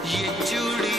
ये चूड़ी